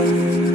Música